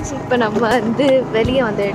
இப்போ நம்ம வந்து வெளியே வந்து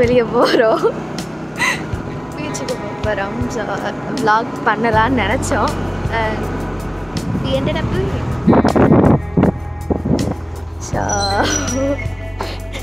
வெளியே போகிறோம் பீச்சுக்கு போகிறோம் ஸோ vlog பண்ணலாம்னு நினச்சோம். Ended up ஸோ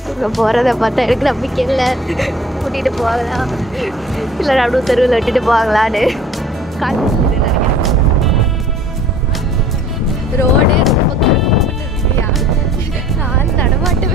இங்கே போகிறத பார்த்தா எனக்கு நம்பிக்கை இல்லை. கூட்டிகிட்டு போகலாம். இல்லை நடு தெருவில் விட்டுட்டு போகலான்னு. காட்டு ரோடு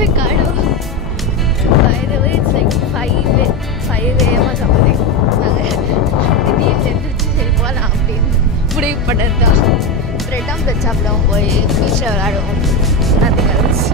நடமாட்டவே காணும் பயதவே it's like five five AM something நாங்கள் திடீர்னு எழுந்திரிச்சு சரி போகலாம் அப்படின்னு முடிவு பண்ணது தான் ப்ரெட்டாம் சாப்பிடுவோம் போய் பீச்சில் விளையாடுவோம் நத்திங் எல்ஸ்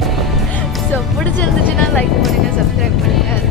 ஸோ பிடிச்சிருந்துச்சுன்னா லைக் பண்ணுங்கள் சப்ஸ்கிரைப் பண்ணுங்கள்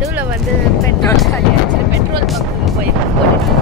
நடுவில் வந்து பெட்ரோல் காலி ஆச்சு பெட்ரோல் பக்கம் போய் போட்டுட்டு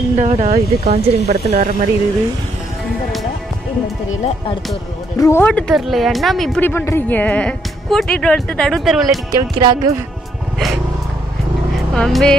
இந்தாடா இது காஞ்சரிங் படத்தில் வர மாதிரி இருக்குது. இந்த ரோடா? இல்லைன்னு தெரியல. அடுத்த ஒரு ரோடு. ரோடு தெரில என்னம இப்படி பண்ணுறீங்க கூட்டிகிட்டு வந்துட்டு நடு தெருவில் நிற்க வைக்கிறாங்க. மம்மி.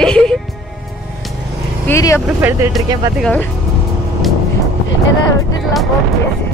வீடியோ ப்ரூஃப் எடுத்துகிட்டு இருக்கேன் பார்த்துக்கோ. எல்லாம் விட்டுட்டுலாம் போக முடியாது.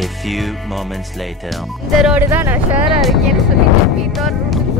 A few moments later. இந்த ரோடு தான் நான் ஷேராக இருக்கேன்னு சொல்லிட்டு இன்னொரு ரூட்டுக்கு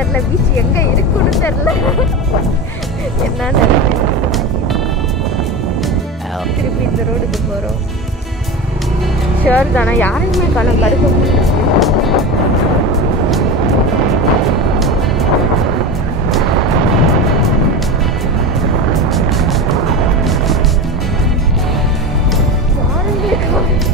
தெரில பீச் எங்கே இருக்குன்னு தெரில என்னன்னு திருப்பி இந்த ரோடுக்கு போகிறோம் ஷேர் தானே யாரையுமே காணும் கருக்க யாருமே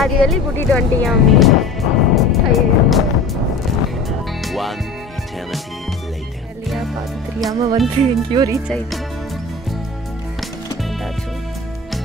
பாதி வழி கூட்டிட்டு later. இல்லையா பார்த்து தெரியாம வந்து எங்கேயோ ரீச் ஆயிட்டோம்.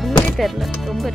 ஒன்றுமே தெரில ரொம்ப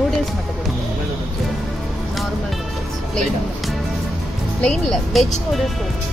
நூடுல்ஸ் மட்டும் கொடுங்க நார்மல் நூடுல்ஸ் பிளெயின் பிளெயினில் வெஜ் நூடுல்ஸ் கொடுங்க